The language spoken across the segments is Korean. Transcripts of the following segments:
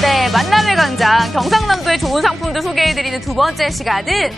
네, 만남의 광장. 경상남도의 좋은 상품들 소개해드리는 두 번째 시간은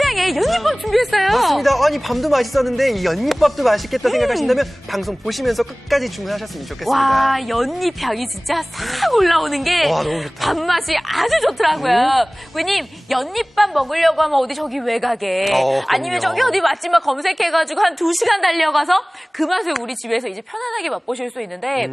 함양의 연잎밥 준비했어요. 맞습니다. 아니 밤도 맛있었는데 이 연잎밥도 맛있겠다 생각하신다면 방송 보시면서 끝까지 주문하셨으면 좋겠습니다. 와, 연잎 향이 진짜 싹 올라오는 게 와, 너무 좋다. 밥맛이 아주 좋더라고요. 고객님, 연잎밥 먹으려고 하면 어디 저기 외곽에 어, 그럼요. 아니면 저기 어디 맛집만 검색해가지고 한 두 시간 달려가서 그 맛을 우리 집에서 이제 편안하게 맛보실 수 있는데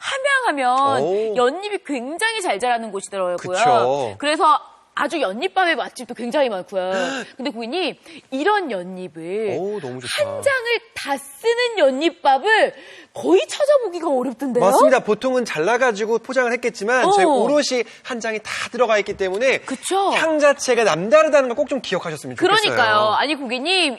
함양하면 음. 오. 연잎이 굉장히 잘 자라는 곳이더라고요. 그쵸. 그래서 아주 연잎밥의 맛집도 굉장히 많고요. 근데 고객님, 이런 연잎을 오. 한 장을 다 쓰는 연잎밥을 거의 찾아보기가 어렵던데요? 맞습니다. 보통은 잘라가지고 포장을 했겠지만 어. 저희 오롯이 한 장이 다 들어가 있기 때문에 그쵸. 향 자체가 남다르다는 걸 꼭 좀 기억하셨으면 좋겠어요. 그러니까요. 아니 고객님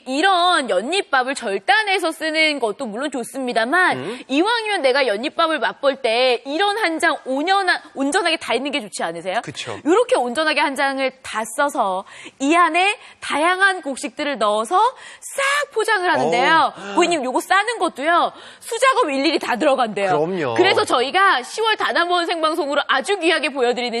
이런 연잎밥을 절단해서 쓰는 것도 물론 좋습니다만 음. 이왕이면 내가 연잎밥을 맛볼 때 이런 한 장 온전하게 다 있는 게 좋지 않으세요? 그쵸. 이렇게 온전하게 한 장을 다 써서 이 안에 다양한 곡식들을 넣어서 싹 포장을 하는데요. 고객님 요거 싸는 것도요. 수작업 일일이 다 들어간대요. 그럼요. 그래서 저희가 10월 단 한 번 생방송으로 아주 귀하게 보여드리는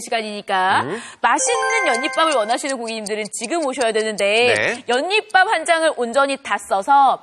시간이니까 음. 맛있는 연잎밥을 원하시는 고객님들은 지금 오셔야 되는데 네. 연잎밥 한 장을 온전히 다 써서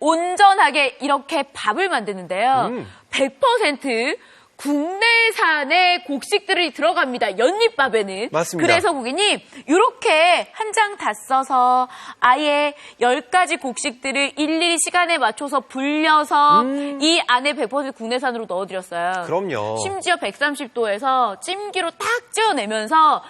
온전하게 이렇게 밥을 만드는데요. 음. 100% 국내산의 곡식들이 들어갑니다. 연잎밥에는. 맞습니다. 그래서 고객님 이렇게 한 장 다 써서 아예 10가지 곡식들을 일일이 시간에 맞춰서 불려서 이 안에 100% 국내산으로 넣어드렸어요. 음. 그럼요. 심지어 130도에서 찜기로 딱 쪄내면서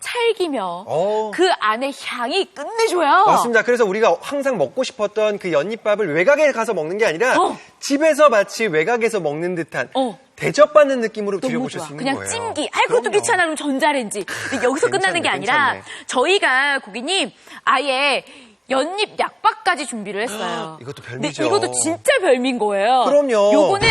찰기며 어. 그 안에 향이 끝내줘요. 맞습니다. 그래서 우리가 항상 먹고 싶었던 그 연잎밥을 외곽에 가서 먹는 게 아니라 어. 집에서 마치 외곽에서 먹는 듯한 어. 대접받는 느낌으로 좋아. 수 있는 그냥 거예요. 찜기. 할 것도. 귀찮아 그러면 전자레인지. 여기서 끝나는 게 아니라 괜찮네. 저희가 고객님 아예 연잎 약밥까지 준비를 했어요. 이것도 근데 별미죠. 이것도 진짜 별미인 거예요. 그럼요. 요거는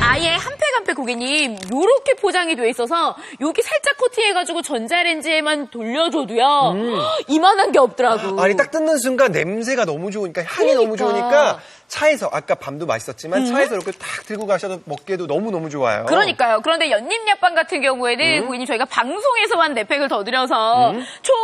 아예 한 팩 한 팩 고객님 요렇게 포장이 돼 있어서 여기 살짝 코팅해가지고 전자레인지에만 돌려줘도요. 이만한 게 없더라고. 음. 아니 딱 뜯는 순간 냄새가 너무 좋으니까 향이 너무 그러니까. 좋으니까 차에서 아까 밤도 맛있었지만 차에서 이렇게 딱 들고 가셔도 먹기에도 너무 너무 좋아요. 그러니까요. 그런데 연잎약방 같은 경우에는 음. 고객님 저희가 방송에서만 4팩을 더 드려서 총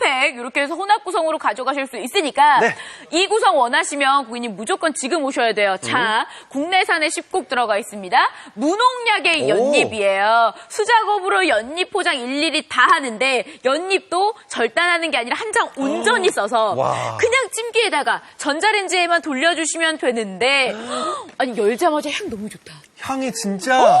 20팩 이렇게 해서 혼합 구성으로 가져가실 수 있으니까 네. 이 구성 원하시면 고객님 무조건 지금 오셔야 돼요. 음. 자, 국내산의 10곡 들어가 있습니다. 무농약의 오. 연잎이에요. 수작업으로 연잎 포장 일일이 다 하는데 연잎도 절단하는 게 아니라 한 장 온전히 써서 와. 그냥 찜기에다가 전자레인지에만 돌려주시 면 되는데 아니 열자마자 향 너무 좋다. 향이 진짜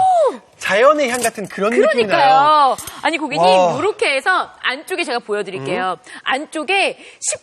자연의 향 같은 그런 느낌이 나요. 그러니까요. 아니 고객님 와. 이렇게 해서 안쪽에 제가 보여드릴게요. 안쪽에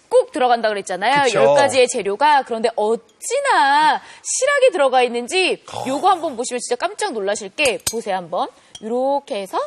10곡 들어간다 그랬잖아요. 그쵸. 10가지의 재료가 그런데 어찌나 실하게 들어가 있는지 요거 한번 보시면 진짜 깜짝 놀라실 게 보세요 한번. 이렇게 해서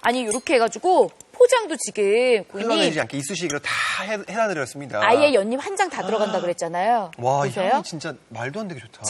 아니 이렇게 해가지고 포장도 지금 흘러내리지 않게 이쑤시개로 다 해, 해다 드렸습니다. 아예 연잎 한 장 다 들어간다 그랬잖아요. 와, 이 보세요. 향이 진짜 말도 안 되게 좋다.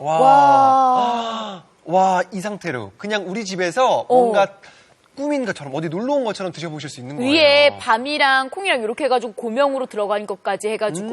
와. 와. 와, 이 상태로 그냥 우리 집에서 뭔가 꾸민 것처럼 어디 놀러 온 것처럼 드셔보실 수 있는 거예요. 위에 밤이랑 콩이랑 이렇게 해가지고 고명으로 들어간 것까지 해가지고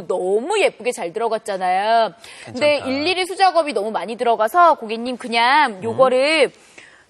음. 너무 예쁘게 잘 들어갔잖아요. 근데 괜찮다. 일일이 수작업이 너무 많이 들어가서 고객님 그냥 요거를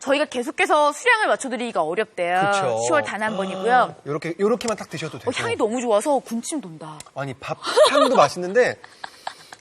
저희가 계속해서 수량을 맞춰드리기가 어렵대요. 그쵸. 10월 단 한 번이고요. 요렇게 요렇게만 딱 드셔도 되고. 어, 향이 너무 좋아서 군침 돈다. 아니 밥 향도 맛있는데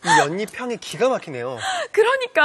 이 연잎 향이 기가 막히네요. 그러니까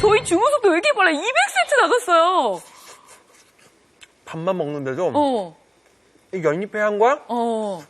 저희 주문서도 왜 이렇게 빨라? 200세트 나갔어요. 밥만 먹는데도 어, 이 연잎의 향과 어.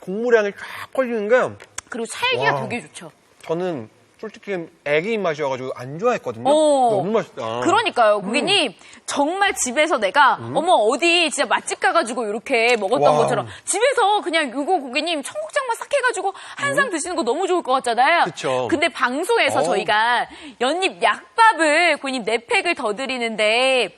국물 향이 쫙 퍼지는 게 그리고 찰기가 와. 되게 좋죠. 저는 솔직히 애기 입맛이어가지고 안 좋아했거든요. 어. 너무 맛있다. 그러니까요, 고객님. 정말 집에서 내가, 어머, 어디 진짜 맛집 가가지고 이렇게 먹었던 와. 것처럼 집에서 그냥 이거 고객님 청국장만 싹 해가지고 한상 드시는 거 너무 좋을 것 같잖아요. 그쵸. 근데 방송에서 어. 저희가 연잎 약밥을 고객님 4팩을 더 드리는데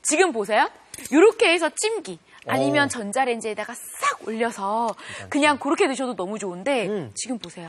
지금 보세요. 이렇게 해서 찜기. 아니면 어. 전자레인지에다가 싹 올려서 그냥 그렇게 드셔도 너무 좋은데 음. 지금 보세요.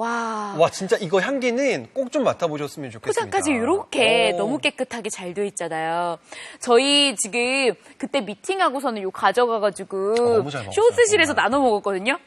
와. 와 진짜 이거 향기는 꼭 좀 맡아보셨으면 좋겠습니다. 포장까지 이렇게 오. 너무 깨끗하게 잘돼 있잖아요. 저희 지금 그때 미팅하고서는 요 가져가가지고 어, 쇼츠실에서 정말. 나눠 먹었거든요.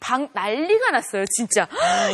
방 난리가 났어요, 진짜.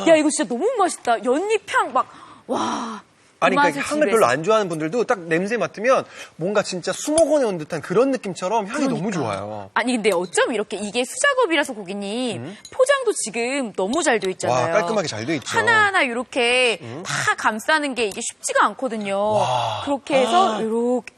야 이거 진짜 너무 맛있다. 연잎향 막 와. 아니, 그러니까 맛을 향을 지배해서. 별로 안 좋아하는 분들도 딱 냄새 맡으면 뭔가 진짜 수목원에 온 듯한 그런 느낌처럼 향이 너무 좋아요. 아니 근데 어쩜 이렇게 이게 수작업이라서 고객님 포장도 지금 너무 잘 돼 있잖아요. 와, 깔끔하게 잘 돼 있죠. 음. 하나하나 이렇게 다 감싸는 게 이게 쉽지가 않거든요. 와. 그렇게 해서 아. 이렇게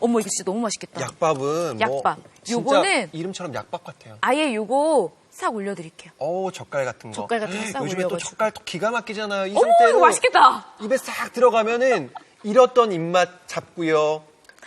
어머 이거 진짜 너무 맛있겠다. 약밥은 뭐 약밥. 진짜 요거는 이름처럼 약밥 같아요. 아예 요거 싹 올려드릴게요. 어우, 젓갈 같은 거. 젓갈 같은 거싹 요즘에 또 올려가지고. 젓갈 또 기가 막히잖아요. 이 어머 이거 상태로 맛있겠다. 입에 싹 들어가면은 잃었던 입맛 잡고요.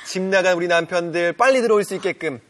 집 나간 우리 남편들 빨리 들어올 수 있게끔.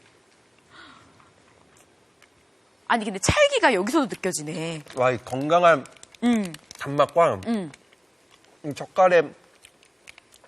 아니 근데 찰기가 여기서도 느껴지네. 와, 이 건강한 음, 단맛과 음, 이 젓갈의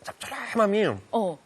짭짤함이 어.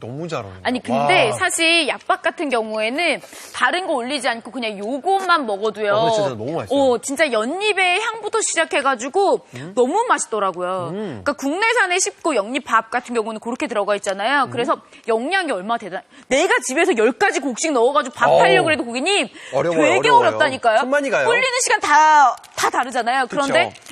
너무 잘 어울려요. 아니 근데 와. 사실 약밥 같은 경우에는 다른 거 올리지 않고 그냥 요것만 먹어도요. 어, 근데 진짜 너무 맛있어요. 어, 진짜 연잎의 향부터 시작해가지고 너무 맛있더라고요. 음. 그러니까 국내산의 쉽고 연잎밥 같은 경우는 그렇게 들어가 있잖아요. 음. 그래서 영양이 얼마나 대단. 내가 집에서 10가지 곡씩 넣어가지고 밥 어우. 하려고 해도 고객님 어려워요, 되게 어려워요. 어렵다니까요. 손만이 가요. 끓리는 시간 다, 다 다르잖아요. 그런데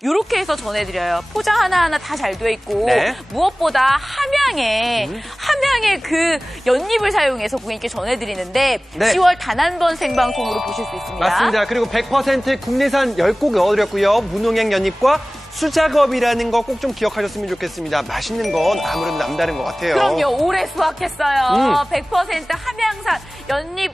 이렇게 해서 전해드려요. 포장 하나 하나 다 잘 돼 있고 네. 무엇보다 함양에 함양 의 그 연잎을 사용해서 고객님께 전해드리는데 네. 10월 단 한 번 생방송으로 보실 수 있습니다. 맞습니다. 그리고 100% 국내산 10곡 넣어드렸고요. 무농약 연잎과 수작업이라는 거 꼭 좀 기억하셨으면 좋겠습니다. 맛있는 건 아무래도 남다른 것 같아요. 그럼요. 올해 수확했어요. 음. 100% 함양산 연잎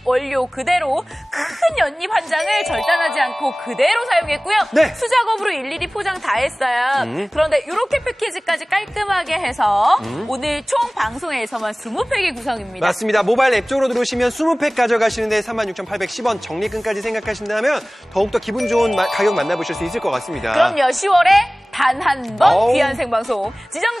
원료 그대로 큰 연잎 한 장을 절단하지 않고 그대로 사용했고요. 네. 음. 수작업으로 일일이 포장 다 했어요. 그런데 이렇게 패키지까지 깔끔하게 해서 오늘 총 방송에서만 20팩의 구성입니다. 맞습니다. 모바일 앱 쪽으로 들어오시면 20팩 가져가시는데 36,810원 적립금까지 생각하신다면 더욱더 기분 좋은 마- 가격 만나보실 수 있을 것 같습니다. 그럼요. 10월에 단 한 번. 귀한 생방송 지정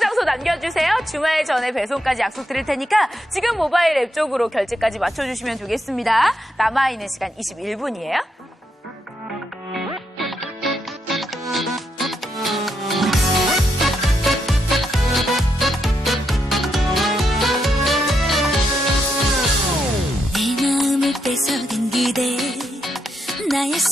장소 남겨주세요. 주말 전에 배송까지 약속 드릴 테니까 지금 모바일 앱 쪽으로 결제까지 맞춰주시면 되겠습니다. 남아있는 시간 21분이에요.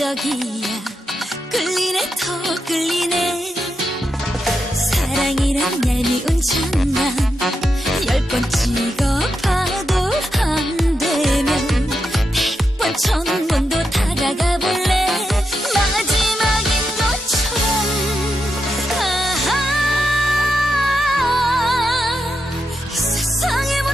매력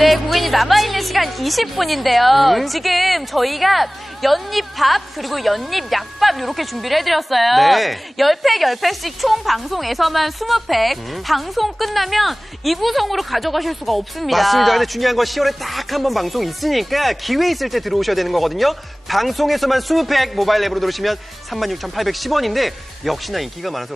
네, 고객님 남아있는 시간 20분인데요. 음. 지금 저희가 연잎밥 그리고 연잎 약밥 이렇게 준비를 해드렸어요. 네. 10팩 10팩씩 총 방송에서만 20팩 방송 끝나면 이 구성으로 가져가실 수가 없습니다. 맞습니다. 근데 중요한 건 10월에 딱 한 번 방송 있으니까 기회 있을 때 들어오셔야 되는 거거든요. 방송에서만 20팩 모바일 앱으로 들어오시면 36,810원인데 역시나 인기가 많아서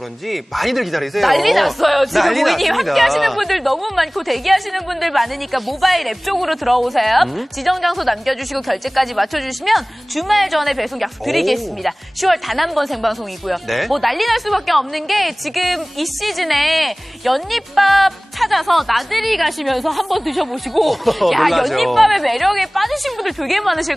그런지 많이들 기다리세요. 난리 났어요. 지금 난리 났습니다. 함께 하시는 분들 너무 많고 대기하시는 분들 많으니까 모바일 앱 쪽으로 들어오세요. 음. 지정 장소 남겨주시고 결제까지 맞춰주시면 주말 전에 배송 약속 드리겠습니다. 10월 단 한 번 생방송이고요. 네. 뭐 난리 날 수밖에 없는 게 지금 이 시즌에 연잎밥 찾아서 나들이 가시면서 한 번 드셔보시고 야 놀라죠. 연잎밥의 매력에 빠지신 분들 되게 많으실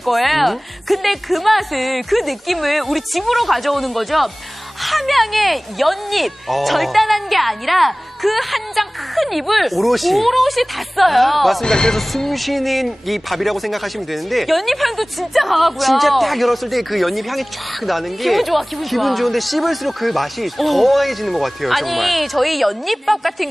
거예요. 음. 근데 그 맛을 그 느낌을 우리 집으로 가져오는 거죠. 함양의 연잎 어. 절단한 게 아니라 그 한 장 큰 잎을 오롯이. 오롯이 다 써요. 맞습니다. 그래서 숨 쉬는 이 밥이라고 생각하시면 되는데 연잎 향도 진짜 강하고요. 진짜 딱 열었을 때 그 연잎 향이 쫙 나는 게 기분 좋아, 기분 좋아. 좋은데 씹을수록 그 맛이 더 강해지는 것 같아요. 아니 정말. 저희 연잎밥 같은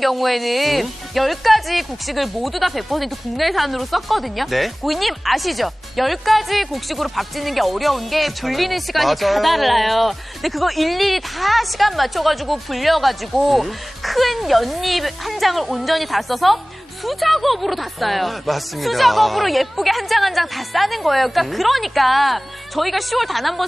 경우에는 음? 열 10가지 곡식을 모두 다 100% 국내산으로 썼거든요. 네. 고객님 아시죠? 10가지 곡식으로 밥 짓는 게 어려운 게 불리는 시간이 다 맞아요. 달라요. 근데 그거 일일이 다 시간 맞춰가지고 불려가지고 음? 큰 연잎 한 장을 온전히 다 써서 수작업으로 다 싸요. 아, 맞습니다. 수작업으로 예쁘게 한 장 한 장 다 싸는 거예요. 그러니까 음? 그러니까 저희가 10월 단 한 번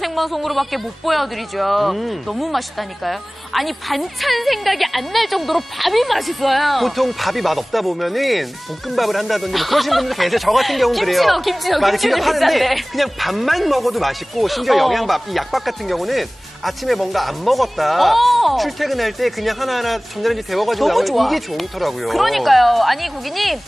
생방송으로밖에 못 보여드리죠. 음. 너무 맛있다니까요. 아니 반찬 생각이 안 날 정도로 밥이 맛있어요. 보통 밥이 맛 없다 보면은 볶음밥을 한다든지 뭐 그러신 분들 계세요. 저 같은 경우는 그래요. 넣어, 김치 넣어, 맞아요. 김치는 김치 하는데. 그냥 밥만 먹어도 맛있고 심지어 어. 영양밥, 이 약밥 같은 경우는 아침에 뭔가 안 먹었다. 어. 출퇴근할 때 그냥 하나하나 전자레인지 데워가지고 너무 나오면 좋아. 이게 좋더라고요. 그러니까요. 아니 고객님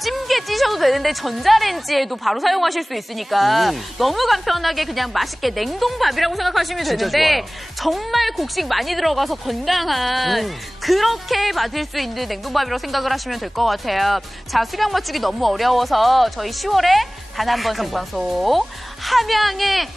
찜게 찌셔도 되는데 전자레인지에도 바로 사용하실 수 있으니까 음. 너무 간편하게 그냥 맛있게 냉동밥이라고 생각하시면 되는데. 정말 곡식 많이 들어가서 건강한 음. 그렇게 받을 수 있는 냉동밥이라고 생각을 하시면 될 것 같아요. 자 수량 맞추기 너무 어려워서 저희 10월에 단 한 번 생방송 함양의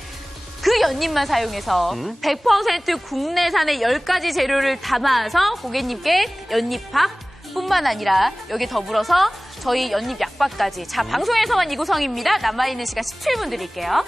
그 연잎만 사용해서 음. 100% 국내산의 10가지 재료를 담아서 고객님께 연잎밥 뿐만 아니라 여기 더불어서 저희 연잎 약밥까지. 자, 음. 방송에서만 이 구성입니다. 남아있는 시간 17분 드릴게요.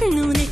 눈을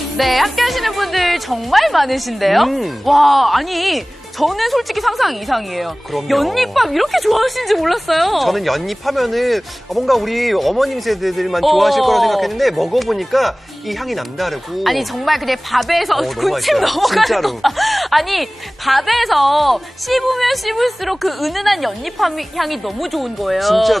네, 함께 하시는 분들 정말 많으신데요. 음. 와, 아니, 저는 솔직히 상상 이상이에요. 그럼요. 연잎밥 이렇게 좋아하시는지 몰랐어요. 저는 연잎 하면은 뭔가 우리 어머님 세대들만 어. 좋아하실 거라고 생각했는데 먹어보니까 이 향이 남다르고 아니 정말 그냥 밥에서 어, 군침. 넘어가는. 아니 밥에서 씹으면 씹을수록 그 은은한 연잎 향이 너무 좋은 거예요. 진짜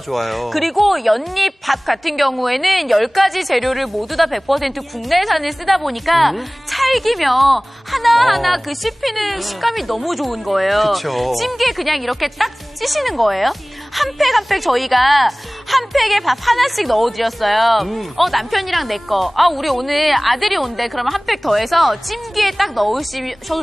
좋아요. 그리고 연잎 밥 같은 경우에는 10가지 재료를 모두 다 100% 국내산을 쓰다 보니까 찰기며 하나하나 음. 어. 그 씹히는 식감이 너무 좋은 거예요. 그쵸. 찜기에 그냥 이렇게 딱 찌시는 거예요. 한 팩 한 팩 저희가 한 팩에 밥 하나씩 넣어드렸어요. 음. 어 남편이랑 내 거. 아 우리 오늘 아들이 온대. 그러면 한 팩 더해서 찜기에 딱 넣으셔도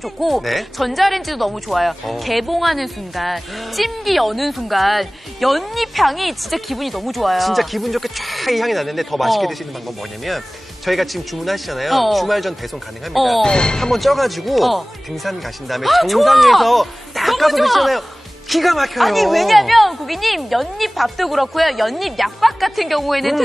좋고 네. 전자레인지도 너무 좋아요. 어. 개봉하는 순간 찜기 여는 순간 연잎 향이 진짜 기분이 너무 좋아요. 진짜 기분 좋게 쫙 이 향이 나는데 더 맛있게 어. 드시는 방법 뭐냐면 저희가 지금 주문하시잖아요. 어. 주말 전 배송 가능합니다. 어. 한번 쪄가지고 어. 등산 가신 다음에 아, 좋아! 정상에서 딱 너무 가서 좋아! 드시잖아요. 기가 막혀요. 아니 왜냐면 고객님 연잎 밥도 그렇고요 연잎 약밥 같은 경우에는 음.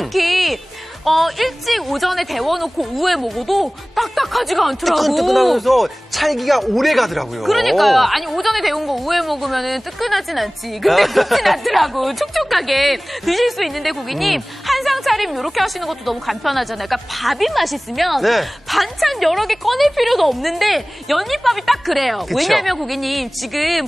특히 어, 일찍 오전에 데워놓고 오후에 먹어도 딱딱하지가 않더라고. 뜨끈뜨끈하면서 찰기가 오래 가더라고요. 그러니까요. 아니 오전에 데운 거 오후에 먹으면 뜨끈하진 않지. 근데 끓진 않더라고. 촉촉하게 드실 수 있는데 고객님 음. 한상 차림 이렇게 하시는 것도 너무 간편하잖아요. 그러니까 밥이 맛있으면 네. 반찬 여러 개 꺼낼 필요도 없는데 연잎밥이 딱 그래요. 그쵸. 왜냐면 고객님 지금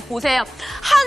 보세요. 한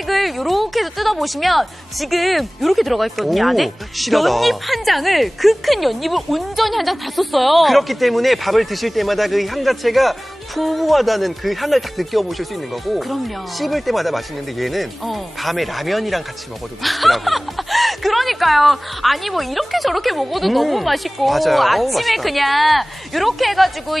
팩을 이렇게 해서 뜯어보시면 지금 이렇게 들어가 있거든요. 오, 안에 실하다. 연잎 한 장을 그 큰 연잎을 온전히 한 장 다 썼어요. 그렇기 때문에 밥을 드실 때마다 그 향 자체가 풍부하다는 그 향을 딱 느껴보실 수 있는 거고 그럼요. 씹을 때마다 맛있는데 얘는 어. 밤에 라면이랑 같이 먹어도 맛있더라고요. 그러니까요. 아니 뭐 이렇게 저렇게 먹어도 음, 너무 맛있고 맞아요. 아침에. 그냥 이렇게 해가지고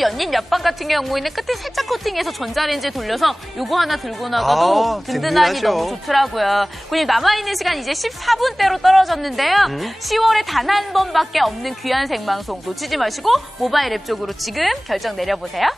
연잎 yap밥 같은 경우에는 끝에 살짝 코팅해서 전자레인지에 돌려서 요거 하나 들고 나가도 아, 든든하니 든든하죠. 너무 좋더라고요. 그럼 남아있는 시간 이제 14분대로 떨어졌는데요. 음. 10월에 단 한 번밖에 없는 귀한 생방송 놓치지 마시고 모바일 앱 쪽으로 지금 결정 내려보세요.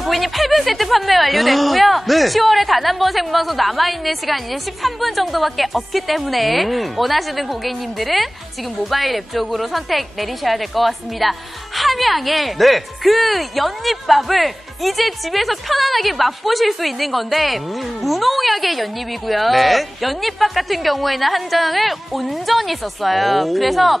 고객님 8분 세트 판매 완료됐고요. 네. 10월에 단 한 번 생방송 남아있는 시간 이제 13분 정도밖에 없기 때문에 음. 원하시는 고객님들은 지금 모바일 앱 쪽으로 선택 내리셔야 될 것 같습니다. 함양에 네. 그 연잎밥을 이제 집에서 편안하게 맛보실 수 있는 건데 무농약의 연잎이고요. 음. 네. 연잎밥 같은 경우에는 한 장을 온전히 썼어요. 오. 그래서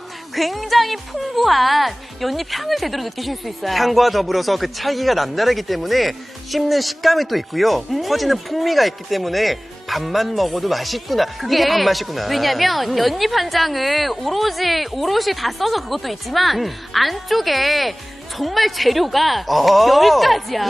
굉장히 풍부한 연잎 향을 제대로 느끼실 수 있어요. 향과 더불어서 그 찰기가 남다르기 때문에 씹는 식감이 또 있고요. 음. 퍼지는 풍미가 있기 때문에 밥만 먹어도 맛있구나. 이게 밥맛이구나. 왜냐면 음. 연잎 한 장을 오로지 오롯이 다 써서 그것도 있지만 음. 안쪽에 정말 재료가 아. 열 가지야.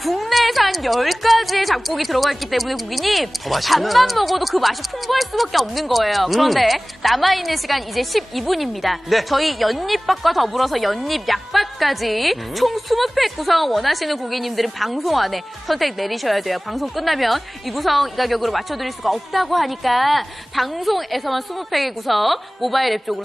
국내산 열 가지의 작곡이 들어가 있기 때문에 고객님. 음. 밥만 먹어도 그 맛이 풍부할 수밖에 없는 거예요. 그런데 남아 있는 시간 이제 12분입니다. 네. 저희 연잎밥과 더불어서 연잎 약밥까지 음. 총 20팩 구성 원하시는 고객님들은 방송 안에 선택 내리셔야 돼요. 방송 끝나면 이 구성 이 가격으로 맞춰드릴 수가 없다고 하니까 방송에서만 20팩의 구성 모바일 앱 쪽으로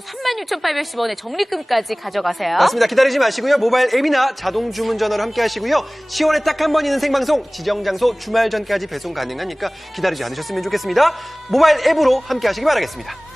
36,810원의 적립금까지 가져가세요. 맞습니다. 기다리지 마시고요. 모바일 앱이나 자동 주문 전화로 함께 하시고요. 10월에 딱 한 번 있는 생방송, 지정 장소 주말 전까지 배송 가능하니까 기다리지 않으셨으면 좋겠습니다. 모바일 앱으로 함께 하시기 바라겠습니다.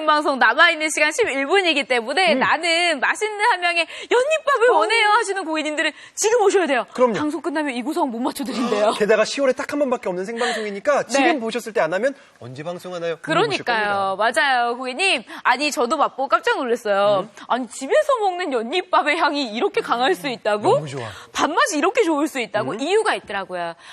생방송 남아있는 시간 11분이기 때문에 음. 나는 맛있는 함양의 연잎밥을 원해요 하시는 고객님들은 지금 오셔야 돼요. 그럼요. 방송 끝나면 이 구성 못 맞춰드린대요. 게다가 10월에 딱 한 번밖에 없는 생방송이니까 지금 네. 보셨을 때 안 하면 언제 방송하나요? 그러니까요. 맞아요. 고객님. 아니, 저도 맛보고 깜짝 놀랐어요. 음. 아니, 집에서 먹는 연잎밥의 향이 이렇게 강할 수 있다고? 너무 좋아. 음. 밥맛이 이렇게 좋을 수 있다고? 이유가 있더라고요.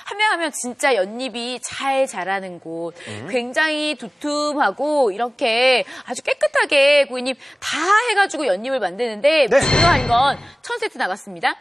하면 하면 진짜 연잎이 잘 자라는 곳. 음. 굉장히 두툼하고 이렇게 아주 깨끗하게 고객님 다 해가지고 연잎을 만드는데 네. 중요한 건 천 세트 나갔습니다.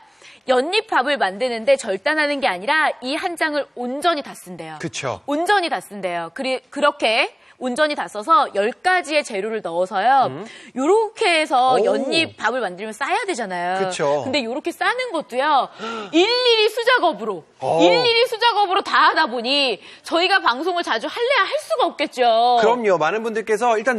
연잎밥을 만드는데 절단하는 게 아니라 이 한 장을 온전히 다 쓴대요. 그쵸. 온전히 다 쓴대요. 그리, 그렇게 온전히 다 써서 10가지의 재료를 넣어서요. 요렇게 해서 음. 오. 연잎 밥을 만들면 싸야 되잖아요. 그쵸. 근데 요렇게 싸는 것도요. 일일이 수작업으로 오. 일일이 수작업으로 다 하다 보니 저희가 방송을 자주 할래야 할 수가 없겠죠. 그럼요. 많은 분들께서 일단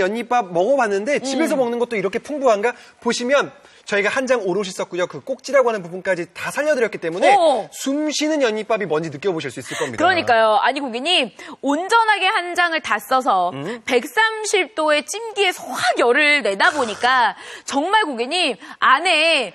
연잎밥 먹어봤는데 집에서 음. 먹는 것도 이렇게 풍부한가 보시면 저희가 한 장 오롯이 썼고요. 그 꼭지라고 하는 부분까지 다 살려드렸기 때문에 어. 숨 쉬는 연잎밥이 뭔지 느껴보실 수 있을 겁니다. 그러니까요. 아니 고객님 온전하게 한 장을 다 써서 음? 130도의 찜기에서 확 열을 내다 보니까 정말 고객님 안에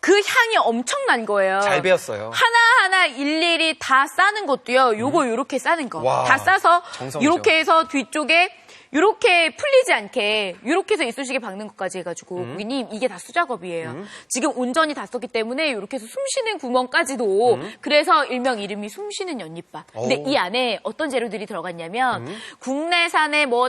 그 향이 엄청난 거예요. 잘 배웠어요. 하나하나 일일이 다 싸는 것도요. 요거 요렇게 싸는 거. 음. 와, 다 싸서 정성이죠. 요렇게 해서 뒤쪽에 요렇게 풀리지 않게 요렇게 해서 이쑤시개 박는 것까지 해가지고 음. 고객님 이게 다 수작업이에요. 지금 온전히 다 썼기 때문에 요렇게 해서 숨 쉬는 구멍까지도 그래서 일명 이름이 숨 쉬는 연잎밥. 근데 음. 오. 이 안에 어떤 재료들이 들어갔냐면 음. 국내산의 뭐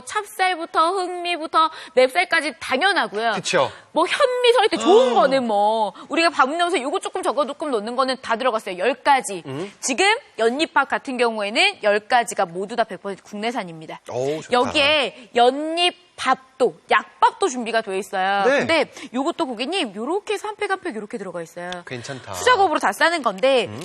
찹쌀부터 흑미부터 맵쌀까지 당연하고요. 그쵸. 뭐 현미 설때 좋은 거는 뭐 우리가 밥 넣으면서 요거 조금 저거 조금 넣는 거는 다 들어갔어요. 10가지. 음. 지금 연잎밥 같은 경우에는 10가지가 모두 다 100% 국내산입니다. 오, 좋다. 여기에 연잎 밥도 약밥도 준비가 되어 있어요. 네. 근데 요것도 고객님 요렇게 해서 한팩 한팩 요렇게 들어가 있어요. 괜찮다. 수작업으로 다 싸는 건데 음.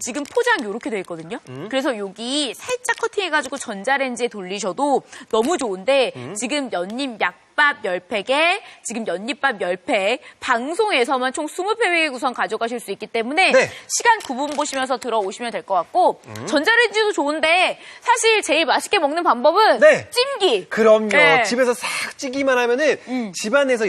지금 포장 요렇게 되어 있거든요. 그래서 여기 살짝 커팅해가지고 전자레인지에 돌리셔도 너무 좋은데 음. 지금 연잎 약 밥 10팩에 지금 연잎밥 10팩 방송에서만 총 20팩의 구성 가져가실 수 있기 때문에 네. 시간 구분 보시면서 들어오시면 될 것 같고 음. 전자레인지도 좋은데 사실 제일 맛있게 먹는 방법은 네. 찜기. 그럼요. 네. 집에서 싹 찌기만 하면은 집안에서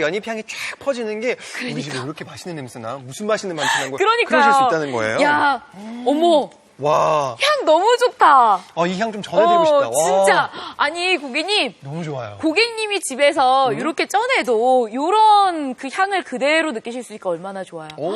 연잎향이 쫙 퍼지는 게 우리 집에 왜 이렇게 맛있는 냄새나? 무슨 맛있는 맛이 나는 거야? 그러니까 그러실 수 있다는 거예요. 야, 어머. 와, 향 너무 좋다. 어, 이 향 좀 전해드리고 싶다. 와, 진짜. 아니, 고객님. 너무 좋아요. 고객님이 집에서 음. 이렇게 쪄내도 이런 그 향을 그대로 느끼실 수 있으니까 얼마나 좋아요. 오,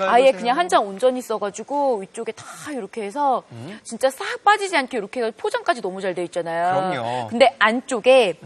아예 보세요. 그냥 한 장 온전히 써가지고 위쪽에 다 이렇게 해서 음. 진짜 싹 빠지지 않게 이렇게 해서 포장까지 너무 잘돼 있잖아요. 그럼요. 음. 근데 안쪽에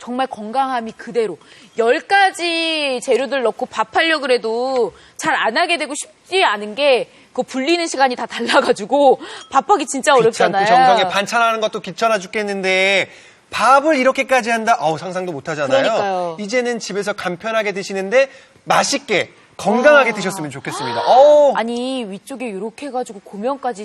정말 건강함이 그대로 열 가지 재료들 넣고 밥하려 그래도 잘 안 하게 되고 쉽지 않은 게 그 불리는 시간이 다 달라가지고 밥하기 진짜 어렵잖아요. 정성에 반찬하는 것도 귀찮아 죽겠는데 밥을 이렇게까지 한다? 어우, 상상도 못 하잖아요. 이제는 집에서 간편하게 드시는데 맛있게 건강하게 드셨으면 좋겠습니다. 어우. 아니 위쪽에 이렇게 해가지고 고명까지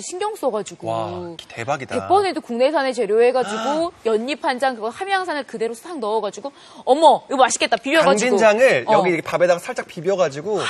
신경 써가지고 와, 대박이다. 100번에도 국내산의 재료 해가지고 연잎 한 장 그거 함양산을 그대로 싹 넣어가지고 어머 이거 맛있겠다 비벼가지고 강된장을 어, 여기 이렇게 밥에다가 살짝 비벼가지고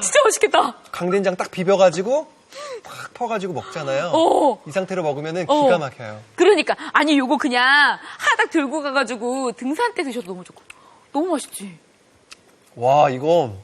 진짜 맛있겠다 강된장 딱 비벼가지고 팍 퍼가지고 먹잖아요. 어. 이 상태로 먹으면 어. 기가 막혀요. 그러니까 아니 요거 그냥 하닥 들고 가가지고 등산 때 드셔도 너무 좋고 너무 맛있지 와 이거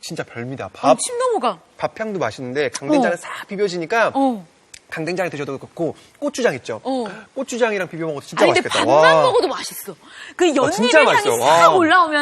진짜 별미다. 아, 밥, 침 넘어가 밥향도 맛있는데 강된장을 어. 싹 비벼지니까 어. 강된장에 드셔도 그렇고 고추장 있죠. 어. 고추장이랑 비벼 먹어도 진짜 아니 근데 맛있겠다. 밥만 와. 먹어도 맛있어 그 연잎의 진짜 향이. 싹 와. 올라오면